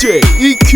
DJ EQ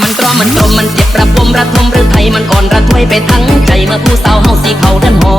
มันตรอมมันตรมมันเจ็บระบมระทมหรือไทยมันอ่อนระทวยไปทั้งใจเมื่อผู้สาวเฮาสีเขาเดินหอ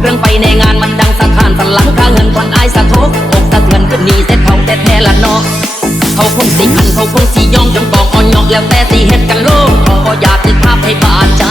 เรื่องไปในงานมันดังสะท้านสันหลังค่าเงินคนอายสะทกอกสะเทือนขึ้นหนีเซ็ตเขาแต่แท้ละเนาะเขาคงสิขันเขาคงสิยอมจนบอกอ่อนหยอกแล้วแต่สิเฮ็ดกันโลกขออยากติดภาพให้บาดใจ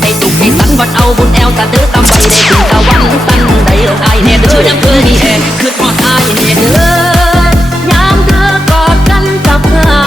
ให้สุขให้สันวันเอาบุญแอวสะดือ ได้ถึตะวันตั้งใดไอเนี่เด้อยามคืนนี่คือทอดไอเยเด้อยามเด้อกอดกันกับเขา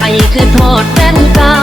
ไอคือทอดแฟนเก่า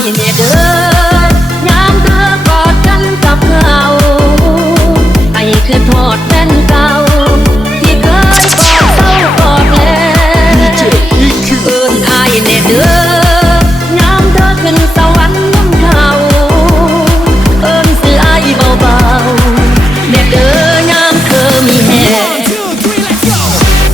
you never